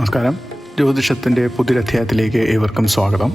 നമസ്കാരം. ജ്യോതിഷത്തിന്റെ പുതിരധ്യായത്തിലേക്ക് ഏവർക്കും സ്വാഗതം.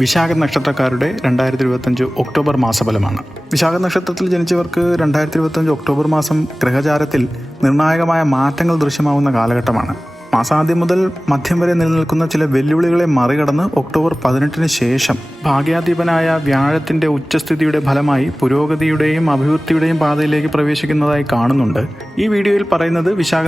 വിശാഖ നക്ഷത്രക്കാരുടെ രണ്ടായിരത്തി ഇരുപത്തഞ്ച് ഒക്ടോബർ മാസഫലമാണ്. വിശാഖ നക്ഷത്രത്തിൽ ജനിച്ചവർക്ക് രണ്ടായിരത്തി ഇരുപത്തഞ്ച് ഒക്ടോബർ മാസം ഗ്രഹചാരത്തിൽ നിർണായകമായ മാറ്റങ്ങൾ ദൃശ്യമാവുന്ന കാലഘട്ടമാണ്. മാസാദ്യം മുതൽ മധ്യം വരെ നിലനിൽക്കുന്ന ചില വെല്ലുവിളികളെ മറികടന്ന് ഒക്ടോബർ പതിനെട്ടിന് ശേഷം ഭാഗ്യാധിപനായ വ്യാഴത്തിന്റെ ഉച്ചസ്ഥിതിയുടെ ഫലമായി പുരോഗതിയുടെയും അഭിവൃദ്ധിയുടെയും പാതയിലേക്ക് പ്രവേശിക്കുന്നതായി കാണുന്നുണ്ട്. ഈ വീഡിയോയിൽ പറയുന്നത് വിശാഖ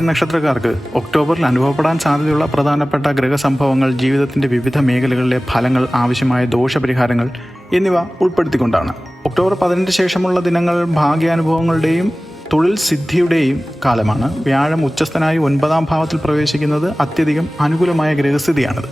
നക്ഷത്രക്കാർക്ക് ഒക്ടോബറിൽ അനുഭവപ്പെടാൻ സാധ്യതയുള്ള പ്രധാനപ്പെട്ട ഗ്രഹസംഭവങ്ങൾ ജീവിതത്തിന്റെ വിവിധ മേഖലകളിലെ ഫലങ്ങൾ ആവശ്യമായ ദോഷപരിഹാരങ്ങൾ എന്നിവ ഉൾപ്പെടുത്തിക്കൊണ്ടാണ്. ഒക്ടോബർ പതിനെട്ട് ശേഷമുള്ള ദിനങ്ങൾ ഭാഗ്യാനുഭവങ്ങളുടെയും തൊഴിൽ സിദ്ധിയുടെയും കാലമാണ്. വ്യാഴം ഉച്ചസ്ഥനായി ഒൻപതാം ഭാവത്തിൽ പ്രവേശിക്കുന്നത് അത്യധികം അനുകൂലമായ ഗ്രഹസ്ഥിതിയാണിത്.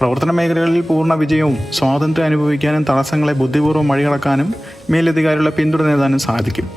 പ്രവർത്തന മേഖലകളിൽ പൂർണ വിജയവും സ്വാതന്ത്ര്യം അനുഭവിക്കാനും തടസ്സങ്ങളെ ബുദ്ധിപൂർവം മറികടക്കാനും മേലധികാരികളുടെ പിന്തുണ നേടാനും സാധിക്കും.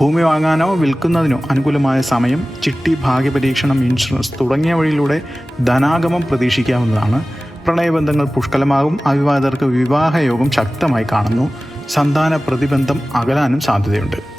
ഭൂമി വാങ്ങാനോ വിൽക്കുന്നതിനോ അനുകൂലമായ സമയം ചിട്ടി ഭാഗ്യപരീക്ഷണം ഇൻഷുറൻസ് തുടങ്ങിയ വഴിയിലൂടെ ധനാഗമം പ്രതീക്ഷിക്കാവുന്നതാണ്. പ്രണയബന്ധങ്ങൾ പുഷ്കലമാകും അവിവാഹിതർക്ക് വിവാഹയോഗം ശക്തമായി കാണുന്നു. സന്താന പ്രതിബന്ധം അകലാനും സാധ്യതയുണ്ട്.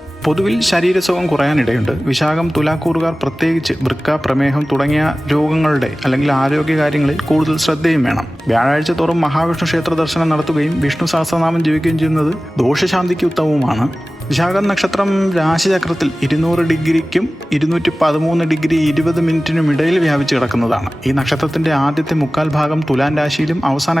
പൊതുവിൽ ശരീരസുഖം കുറയാനിടയുണ്ട്. വിശാഖം തുലാക്കൂറുകാർ പ്രത്യേകിച്ച് വൃക്ക പ്രമേഹം തുടങ്ങിയ രോഗങ്ങളുടെ അല്ലെങ്കിൽ ആരോഗ്യ കാര്യങ്ങളിൽ കൂടുതൽ ശ്രദ്ധയും വേണം. വ്യാഴാഴ്ച തോറും മഹാവിഷ്ണു ക്ഷേത്ര ദർശനം നടത്തുകയും വിഷ്ണു സഹസ്രനാമം ജീവിക്കുകയും ചെയ്യുന്നത് ദോഷശാന്തിക്ക് ഉത്തമവുമാണ് വിശാഖം നക്ഷത്രം രാശിചക്രത്തിൽ ഇരുന്നൂറ് ഡിഗ്രിക്കും ഇരുന്നൂറ്റി പതിമൂന്ന് ഡിഗ്രി ഇരുപത് മിനിറ്റിനും ഇടയിൽ വ്യാപിച്ചു കിടക്കുന്നതാണ്. ഈ നക്ഷത്രത്തിന്റെ ആദ്യത്തെ മുക്കാൽ ഭാഗം തുലാൻ രാശിയിലും അവസാന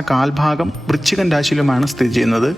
കാൽഭാഗം വൃശ്ചികൻ രാശിയിലുമാണ് സ്ഥിതി ചെയ്യുന്നത്.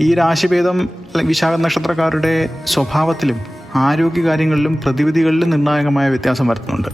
ഈ രാശിഭേദം വിശാഖ നക്ഷത്രക്കാരുടെ സ്വഭാവത്തിലും ആരോഗ്യകാര്യങ്ങളിലും പ്രതിവിധികളിലും നിർണായകമായ വ്യത്യാസം വരുത്തുന്നുണ്ട്.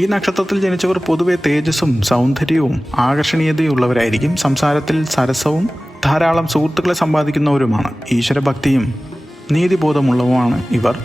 ഈ നക്ഷത്രത്തിൽ ജനിച്ചവർ പൊതുവെ തേജസ്സും സൗന്ദര്യവും ആകർഷണീയതയുള്ളവരായിരിക്കും. സംസാരത്തിൽ സരസവും ധാരാളം സുഹൃത്തുക്കളെ സമ്പാദിക്കുന്നവരുമാണ്. ഈശ്വരഭക്തിയും നീതിബോധമുള്ളവുമാണ് ഇവർ.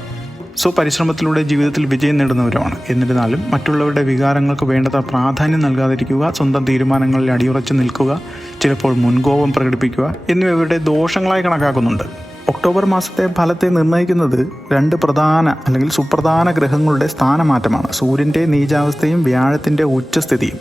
സ്വപരിശ്രമത്തിലൂടെ ജീവിതത്തിൽ വിജയം നേടുന്നവരുമാണ്. എന്നിരുന്നാലും മറ്റുള്ളവരുടെ വികാരങ്ങൾക്ക് വേണ്ടത്ര പ്രാധാന്യം നൽകാതിരിക്കുക സ്വന്തം തീരുമാനങ്ങളിൽ അടിയുറച്ചു നിൽക്കുക ചിലപ്പോൾ മുൻകോപം പ്രകടിപ്പിക്കുക എന്നിവ ഇവരുടെ ദോഷങ്ങളായി കണക്കാക്കുന്നുണ്ട്. ഒക്ടോബർ മാസത്തെ ഫലത്തെ നിർണയിക്കുന്നത് രണ്ട് പ്രധാന അല്ലെങ്കിൽ സുപ്രധാന ഗ്രഹങ്ങളുടെ സ്ഥാനമാറ്റമാണ്. സൂര്യന്റെ നീചാവസ്ഥയും വ്യാഴത്തിന്റെ ഉച്ചസ്ഥിതിയും.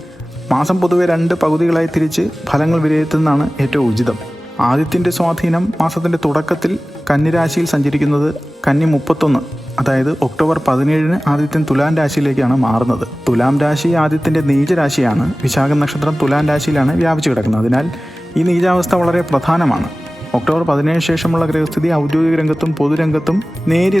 മാസം പൊതുവെ രണ്ട് പകുതികളായി തിരിച്ച് ഫലങ്ങൾ വിലയിരുത്തുന്നതാണ് ഏറ്റവും ഉചിതം. ആദ്യത്തിന്റെ സ്വാധീനം മാസത്തിന്റെ തുടക്കത്തിൽ കന്നിരാശിയിൽ സഞ്ചരിക്കുന്നത് കന്നി മുപ്പത്തൊന്ന്. അതായത് ഒക്ടോബർ പതിനേഴിന് ആദിത്യൻ തുലാം രാശിയിലേക്കാണ് മാറുന്നത്. തുലാം രാശി ആദിത്യന്റെ നീചരാശിയാണ്. വിശാഖ നക്ഷത്രം തുലാം രാശിയിലാണ് വ്യാപിച്ചു കിടക്കുന്നത്. അതിനാൽ ഈ നീചാവസ്ഥ വളരെ പ്രധാനമാണ്. ഒക്ടോബർ പതിനേഴ് ശേഷമുള്ള ഗ്രഹസ്ഥിതി ഔദ്യോഗിക രംഗത്തും പൊതുരംഗത്തും നേരിയ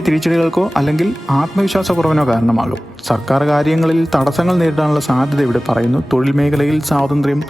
തിരിച്ചടികൾക്കോ അല്ലെങ്കിൽ ആത്മവിശ്വാസ കുറവിനോ കാരണമാകും. സർക്കാർ കാര്യങ്ങളിൽ തടസ്സങ്ങൾ നേരിടാനുള്ള സാധ്യത ഇവിടെ പറയുന്നു. തൊഴിൽ മേഖലയിൽ സ്വാതന്ത്ര്യം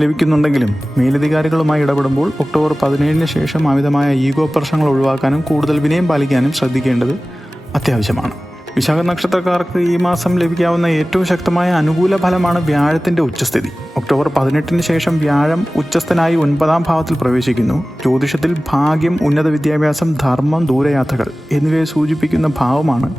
ലഭിക്കുന്നുണ്ടെങ്കിലും മേലധികാരികളുമായി ഇടപെടുമ്പോൾ ഒക്ടോബർ പതിനേഴിന് ശേഷം അമിതമായ ഈഗോ പ്രശ്നങ്ങൾ ഒഴിവാക്കാനും കൂടുതൽ വിനയം പാലിക്കാനും ശ്രദ്ധിക്കേണ്ടത് അത്യാവശ്യമാണ്. വിശാഖ നക്ഷത്രക്കാർക്ക് ഈ മാസം ലഭിക്കാവുന്ന ഏറ്റവും ശക്തമായ അനുകൂല ഫലമാണ് വ്യാഴത്തിന്റെ ഉച്ചസ്ഥിതി. ഒക്ടോബർ പതിനെട്ടിന് ശേഷം വ്യാഴം ഉച്ചസ്ഥനായി ഒൻപതാം ഭാവത്തിൽ പ്രവേശിക്കുന്നു. ജ്യോതിഷത്തിൽ ഭാഗ്യം ഉന്നത വിദ്യാഭ്യാസം ധർമ്മം ദൂരയാത്രകൾ എന്നിവയെ സൂചിപ്പിക്കുന്ന ഭാവമാണ്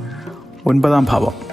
ഒൻപതാം ഭാവം.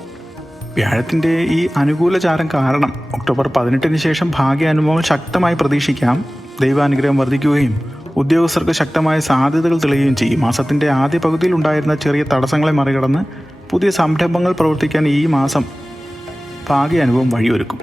വ്യാഴത്തിന്റെ ഈ അനുകൂല ചാരം കാരണം ഒക്ടോബർ പതിനെട്ടിന് ശേഷം ഭാഗ്യാനുഭവം ശക്തമായി പ്രതീക്ഷിക്കാം. ദൈവാനുഗ്രഹം വർദ്ധിക്കുകയും ഉദ്യോഗസ്ഥർക്ക് ശക്തമായ സാധ്യതകൾ തെളിയുകയും ചെയ്യും. മാസത്തിന്റെ ആദ്യ പകുതിയിൽ ഉണ്ടായിരുന്ന ചെറിയ തടസ്സങ്ങളെ മറികടന്ന് പുതിയ സംരംഭങ്ങൾ പ്രവർത്തിക്കാൻ ഈ മാസം ഭാഗ്യ അനുഭവം വഴിയൊരുക്കും.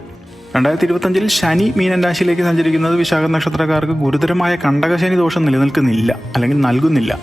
രണ്ടായിരത്തി ഇരുപത്തഞ്ചിൽ ശനി മീനൻ രാശിയിലേക്ക് സഞ്ചരിക്കുന്നത് വിശാഖ നക്ഷത്രക്കാർക്ക് ഗുരുതരമായ കണ്ടകശനി ദോഷം നിലനിൽക്കുന്നില്ല അല്ലെങ്കിൽ നൽകുന്നില്ല.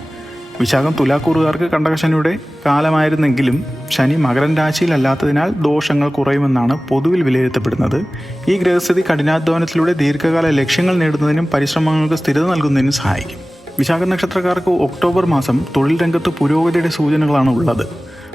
വിശാഖം തുലാക്കൂറുകാർക്ക് കണ്ടകശനിയുടെ കാലമായിരുന്നെങ്കിലും ശനി മകരൻ രാശിയിലല്ലാത്തതിനാൽ ദോഷങ്ങൾ കുറയുമെന്നാണ് പൊതുവിൽ വിലയിരുത്തപ്പെടുന്നത്. ഈ ഗ്രഹസ്ഥിതി കഠിനാധ്വാനത്തിലൂടെ ദീർഘകാല ലക്ഷ്യങ്ങൾ നേടുന്നതിനും പരിശ്രമങ്ങൾക്ക് സ്ഥിരത നൽകുന്നതിനും സഹായിക്കും. വിശാഖ നക്ഷത്രക്കാർക്ക് ഒക്ടോബർ മാസം തൊഴിൽ രംഗത്ത് പുരോഗതിയുടെ സൂചനകളാണ് ഉള്ളത്.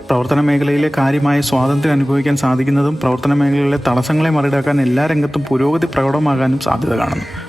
പ്രവർത്തന മേഖലയിലെ കാര്യമായ സ്വാതന്ത്ര്യം അനുഭവിക്കാൻ സാധിക്കുന്നതും പ്രവർത്തന മേഖലയിലെ തടസ്സങ്ങളെ മറികടക്കാൻ എല്ലാ രംഗത്തും പുരോഗതി പ്രകടമാകാനും സാധ്യത കാണുന്നു.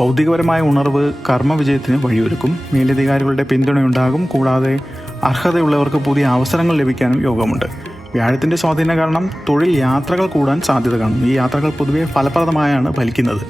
ബൗദ്ധികപരമായ ഉണർവ് കർമ്മവിജയത്തിന് വഴിയൊരുക്കും. മേലധികാരികളുടെ പിന്തുണയുണ്ടാകും. കൂടാതെ അർഹതയുള്ളവർക്ക് പുതിയ അവസരങ്ങൾ ലഭിക്കാനും യോഗമുണ്ട്. വ്യാഴത്തിന്റെ സ്വാധീനം കാരണം തൊഴിൽ യാത്രകൾ കൂടാൻ സാധ്യത കാണും ഈ യാത്രകൾ പൊതുവെ ഫലപ്രദമായാണ് ഫലിക്കുന്നത്.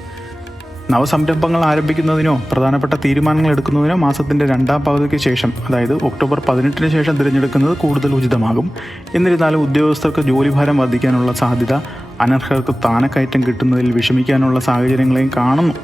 നവസംരംഭങ്ങൾ ആരംഭിക്കുന്നതിനോ പ്രധാനപ്പെട്ട തീരുമാനങ്ങൾ എടുക്കുന്നതിനോ മാസത്തിന്റെ രണ്ടാം പകുതിക്ക് ശേഷം അതായത് ഒക്ടോബർ പതിനെട്ടിന് ശേഷം തിരഞ്ഞെടുക്കുന്നത് കൂടുതൽ ഉചിതമാകും. എന്നിരുന്നാലും ഉദ്യോഗസ്ഥർക്ക് ജോലിഭാരം വർദ്ധിക്കാനുള്ള സാധ്യത അനർഹർക്ക് സ്ഥാനക്കയറ്റം കിട്ടുന്നതിൽ വിഷമിക്കാനുള്ള സാഹചര്യങ്ങളെയും കാണുന്നു.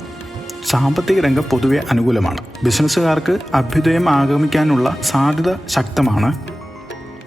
സാമ്പത്തിക രംഗം പൊതുവെ അനുകൂലമാണ്. ബിസിനസ്സുകാർക്ക് അഭ്യുദയം ആഗമിക്കാനുള്ള സാധ്യത ശക്തമാണ്.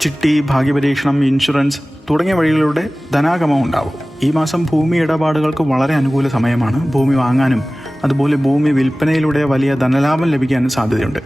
ചിട്ടി ഭാഗ്യപരീക്ഷണം ഇൻഷുറൻസ് തുടങ്ങിയ വഴികളിലൂടെ ധനാഗമം ഉണ്ടാവും. ഈ മാസം ഭൂമി ഇടപാടുകൾക്ക് വളരെ അനുകൂല സമയമാണ്. ഭൂമി വാങ്ങാനും അതുപോലെ ഭൂമി വിൽപ്പനയിലൂടെ വലിയ ധനലാഭം ലഭിക്കാനും സാധ്യതയുണ്ട്.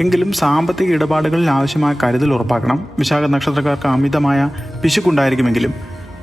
എങ്കിലും സാമ്പത്തിക ഇടപാടുകളിൽ ആവശ്യമായ കരുതൽ ഉറപ്പാക്കണം. വിശാഖ നക്ഷത്രക്കാർക്ക് അമിതമായ പിശുക്കുണ്ടായിരിക്കുമെങ്കിലും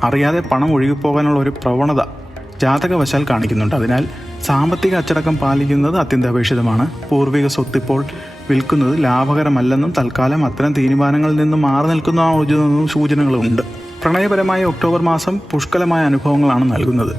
അറിയാതെ പണം ഒഴുകിപ്പോകാനുള്ള ഒരു പ്രവണത ജാതകവശാൽ കാണിക്കുന്നുണ്ട്. അതിനാൽ സാമ്പത്തിക അച്ചടക്കം പാലിക്കുന്നത് അത്യന്താപേക്ഷിതമാണ്. പൂർവിക സ്വത്ത് ഇപ്പോൾ വിൽക്കുന്നത് ലാഭകരമല്ലെന്നും തൽക്കാലം അത്തരം തീരുമാനങ്ങളിൽ നിന്നും മാറി നിൽക്കുന്ന സൂചനകളുമുണ്ട് പ്രണയപരമായ ഒക്ടോബർ മാസം പുഷ്കലമായ അനുഭവങ്ങളാണ് നൽകുന്നത്.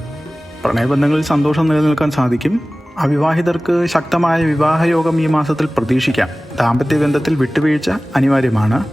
പ്രണയബന്ധങ്ങളിൽ സന്തോഷം നിലനിൽക്കാൻ സാധിക്കും. അവിവാഹിതർക്ക് ശക്തമായ വിവാഹയോഗം ഈ മാസത്തിൽ പ്രതീക്ഷിക്കാം. ദാമ്പത്യ ബന്ധത്തിൽ വിട്ടുവീഴ്ച അനിവാര്യമാണ്.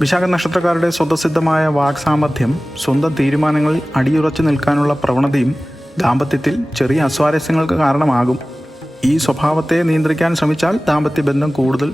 വിശാഖ നക്ഷത്രക്കാരുടെ സ്വതസിദ്ധമായ വാക്സാമർഥ്യം സ്വന്തം തീരുമാനങ്ങളിൽ അടിയുറച്ചു നിൽക്കാനുള്ള പ്രവണതയും ദാമ്പത്യത്തിൽ ചെറിയ അസ്വാരസ്യങ്ങൾക്ക് കാരണമാകും. ഈ സ്വഭാവത്തെ നിയന്ത്രിക്കാൻ ശ്രമിച്ചാൽ ദാമ്പത്യ ബന്ധം കൂടുതൽ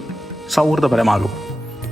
സൗഹൃദപരമാകും.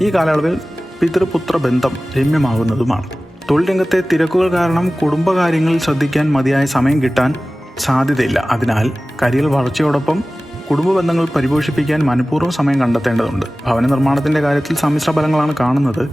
ഈ കാലയളവിൽ പിതൃപുത്ര ബന്ധം രമ്യമാകുന്നതുമാണ്. തൊഴിൽ രംഗത്തെ തിരക്കുകൾ കാരണം കുടുംബകാര്യങ്ങളിൽ ശ്രദ്ധിക്കാൻ മതിയായ സമയം കിട്ടാൻ സാധ്യതയില്ല. അതിനാൽ കരിയർ വളർച്ചയോടൊപ്പം കുടുംബ ബന്ധങ്ങൾ പരിപോഷിപ്പിക്കാൻ മനഃപൂർവം സമയം കണ്ടെത്തേണ്ടതുണ്ട്. ഭവന നിർമ്മാണത്തിന്റെ കാര്യത്തിൽ സമ്മിശ്ര ഫലങ്ങളാണ് കാണുന്നത്.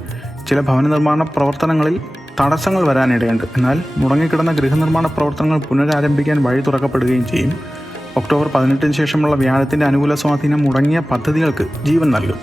ചില ഭവന നിർമ്മാണ പ്രവർത്തനങ്ങളിൽ തടസ്സങ്ങൾ വരാനിടയുണ്ട്. എന്നാൽ മുടങ്ങിക്കിടന്ന ഗൃഹനിർമ്മാണ പ്രവർത്തനങ്ങൾ പുനരാരംഭിക്കാൻ വഴി തുറക്കപ്പെടുകയും ചെയ്യും. ഒക്ടോബർ പതിനെട്ടിന് ശേഷമുള്ള വ്യാഴത്തിന്റെ അനുകൂല സ്വാധീനം മുടങ്ങിയ പദ്ധതികൾക്ക് ജീവൻ നൽകും.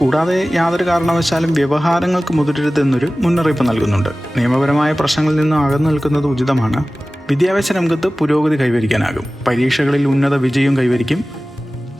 കൂടാതെ യാതൊരു കാരണവശാലും വ്യവഹാരങ്ങൾക്ക് മുതിരരുതെന്നൊരു മുന്നറിയിപ്പ് നൽകുന്നുണ്ട്. നിയമപരമായ പ്രശ്നങ്ങളിൽ നിന്ന് അകന്നു നിൽക്കുന്നത് ഉചിതമാണ്. വിദ്യാഭ്യാസ രംഗത്ത് പുരോഗതി കൈവരിക്കാനാകും. പരീക്ഷകളിൽ ഉന്നത വിജയം കൈവരിക്കും.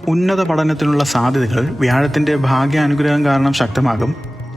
ഉന്നത പഠനത്തിനുള്ള സാധ്യതകൾ വ്യാഴത്തിന്റെ ഭാഗ്യാനുഗ്രഹം കാരണം ശക്തമാകും.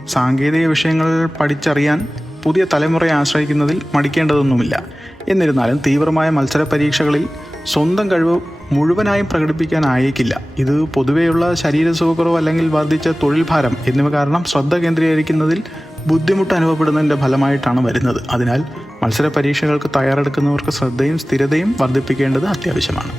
സാങ്കേതിക വിഷയങ്ങൾ പഠിച്ചറിയാൻ പുതിയ തലമുറയെ ആശ്രയിക്കുന്നതിൽ മടിക്കേണ്ടതൊന്നുമില്ല. എന്നിരുന്നാലും തീവ്രമായ മത്സര പരീക്ഷകളിൽ സ്വന്തം കഴിവ് മുഴുവനായും പ്രകടിപ്പിക്കാനായേക്കില്ല ഇത് പൊതുവെയുള്ള ശരീര സുഖക്കുറവ് അല്ലെങ്കിൽ വർദ്ധിച്ച തൊഴിൽ ഭാരം എന്നിവ കാരണം ശ്രദ്ധ കേന്ദ്രീകരിക്കുന്നതിൽ ബുദ്ധിമുട്ട് അനുഭവപ്പെടുന്നതിന്റെ ഫലമായിട്ടാണ് വരുന്നത്. അതിനാൽ മത്സര പരീക്ഷകൾക്ക് തയ്യാറെടുക്കുന്നവർക്ക് ശ്രദ്ധയും സ്ഥിരതയും വർദ്ധിപ്പിക്കേണ്ടത് അത്യാവശ്യമാണ്.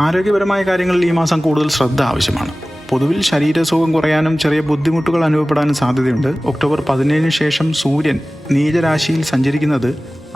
ആരോഗ്യപരമായ കാര്യങ്ങളിൽ ഈ മാസം കൂടുതൽ ശ്രദ്ധ ആവശ്യമാണ്. പൊതുവിൽ ശരീരസുഖം കുറയാനും ചെറിയ ബുദ്ധിമുട്ടുകൾ അനുഭവപ്പെടാനും സാധ്യതയുണ്ട്. ഒക്ടോബർ പതിനേഴിന് ശേഷം സൂര്യൻ നീചരാശിയിൽ സഞ്ചരിക്കുന്നത്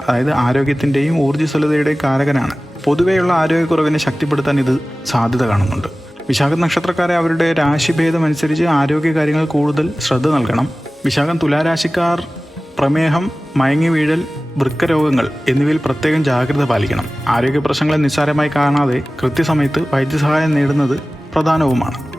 അതായത് ആരോഗ്യത്തിന്റെയും ഊർജസ്വലതയുടെയും കാരകനാണ്. പൊതുവെയുള്ള ആരോഗ്യക്കുറവിനെ ശക്തിപ്പെടുത്താൻ ഇത് സാധ്യത കാണുന്നുണ്ട്. വിശാഖ നക്ഷത്രക്കാരെ അവരുടെ രാശിഭേദം അനുസരിച്ച് ആരോഗ്യകാര്യങ്ങൾ കൂടുതൽ ശ്രദ്ധ നൽകണം. വിശാഖം തുലാരാശിക്കാർ പ്രമേഹം മയങ്ങി വീഴൽ വൃക്കരോഗങ്ങൾ എന്നിവയിൽ പ്രത്യേകം ജാഗ്രത പാലിക്കണം. ആരോഗ്യ പ്രശ്നങ്ങളെ നിസ്സാരമായി കാണാതെ കൃത്യസമയത്ത് വൈദ്യസഹായം നേടുന്നത് പ്രധാനവുമാണ്.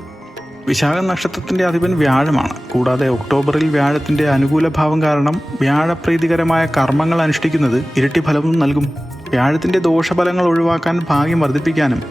വിശാഖ നക്ഷത്രത്തിന്റെ അധിപൻ വ്യാഴമാണ്. കൂടാതെ ഒക്ടോബറിൽ വ്യാഴത്തിന്റെ അനുകൂല ഭാവം കാരണം വ്യാഴപ്രീതികരമായ കർമ്മങ്ങൾ അനുഷ്ഠിക്കുന്നത് ഇരട്ടി ഫലവും നൽകും. വ്യാഴത്തിന്റെ ദോഷഫലങ്ങൾ ഒഴിവാക്കാൻ ഭാഗ്യം വർദ്ധിപ്പിക്കാനും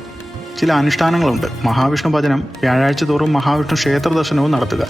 ചില അനുഷ്ഠാനങ്ങളുണ്ട്. മഹാവിഷ്ണു ഭജനം വ്യാഴാഴ്ച തോറും മഹാവിഷ്ണു ക്ഷേത്ര ദർശനവും നടത്തുക.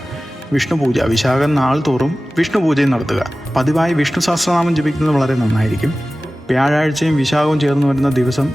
വിഷ്ണു പൂജ വിശാഖം നാൾ തോറും വിഷ്ണു പൂജയും നടത്തുക. പതിവായി വിഷ്ണു സഹസ്രനാമം ജപിക്കുന്നത് വളരെ നന്നായിരിക്കും. വ്യാഴാഴ്ചയും വിശാഖവും ചേർന്ന് വരുന്ന ദിവസം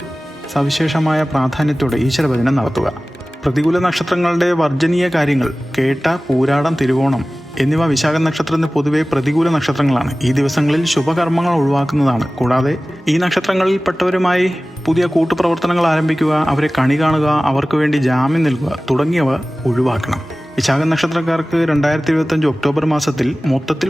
സവിശേഷമായ പ്രാധാന്യത്തോടെ ഈശ്വരഭജനം നടത്തുക. പ്രതികൂല നക്ഷത്രങ്ങളുടെ വർജനീയ കാര്യങ്ങൾ കേട്ട പൂരാടം തിരുവോണം എന്നിവ വിശാഖ നക്ഷത്രത്തിന് പൊതുവെ പ്രതികൂല നക്ഷത്രങ്ങളാണ്. ഈ ദിവസങ്ങളിൽ ശുഭകർമ്മങ്ങൾ ഒഴിവാക്കുന്നതാണ്. കൂടാതെ ഈ നക്ഷത്രങ്ങളിൽപ്പെട്ടവരുമായി പുതിയ കൂട്ടുപ്രവർത്തനങ്ങൾ ആരംഭിക്കുക അവരെ കണി കാണുക അവർക്ക് വേണ്ടി ജാമ്യം നൽകുക തുടങ്ങിയവ ഒഴിവാക്കണം. വിശാഖ നക്ഷത്രക്കാർക്ക് രണ്ടായിരത്തി ഇരുപത്തഞ്ച് ഒക്ടോബർ മാസത്തിൽ മൊത്തത്തിൽ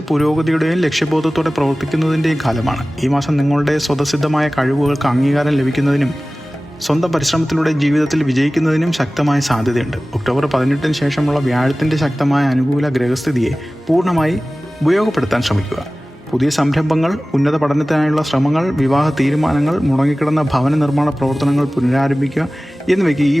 പുരോഗതിയുടെയും ലക്ഷ്യബോധത്തോടെ പ്രവർത്തിക്കുന്നതിന്റെയും കാലമാണ്. ഈ മാസം നിങ്ങളുടെ സ്വതസിദ്ധമായ കഴിവുകൾക്ക് അംഗീകാരം ലഭിക്കുന്നതിനും സ്വന്തം പരിശ്രമത്തിലൂടെ ജീവിതത്തിൽ വിജയിക്കുന്നതിനും ശക്തമായ സാധ്യതയുണ്ട്. ഒക്ടോബർ പതിനെട്ടിന് ശേഷമുള്ള വ്യാഴത്തിന്റെ ശക്തമായ അനുകൂല ഗ്രഹസ്ഥിതിയെ പൂർണമായി ഉപയോഗപ്പെടുത്താൻ ശ്രമിക്കുക. പുതിയ സംരംഭങ്ങൾ ഉന്നത പഠനത്തിനായുള്ള ശ്രമങ്ങൾ വിവാഹ തീരുമാനങ്ങൾ മുടങ്ങിക്കിടന്ന ഭവന നിർമ്മാണ പ്രവർത്തനങ്ങൾ പുനരാരംഭിക്കുക എന്നിവയ്ക്ക് ഈ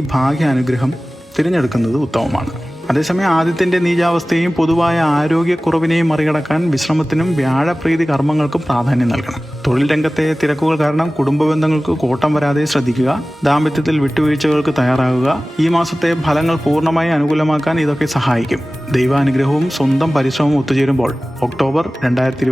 ഭാഗ്യാനുഗ്രഹം തിരഞ്ഞെടുക്കുന്നത് ഉത്തമമാണ്. അതേസമയം ആദ്യത്തിന്റെ നീചാവസ്ഥയെയും പൊതുവായ ആരോഗ്യക്കുറവിനെയും മറികടക്കാൻ വിശ്രമത്തിനും വ്യാഴപ്രീതി കർമ്മങ്ങൾക്കും പ്രാധാന്യം നൽകണം. തൊഴിൽ രംഗത്തെ തിരക്കുകൾ കാരണം കുടുംബ ബന്ധങ്ങൾക്ക് കോട്ടം വരാതെ ശ്രദ്ധിക്കുക ദാമ്പത്യത്തിൽ വിട്ടുവീഴ്ചകൾക്ക് തയ്യാറാകുക ഈ മാസത്തെ ഫലങ്ങൾ പൂർണമായി അനുകൂലമാക്കാൻ ഇതൊക്കെ സഹായിക്കും. ദൈവാനുഗ്രഹവും സ്വന്തം പരിശ്രമവും ഒത്തുചേരുമ്പോൾ ഒക്ടോബർ രണ്ടായിരത്തി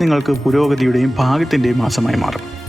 നിങ്ങൾക്ക് പുരോഗതിയുടെയും ഭാഗ്യത്തിന്റെയും മാസമായി മാറും.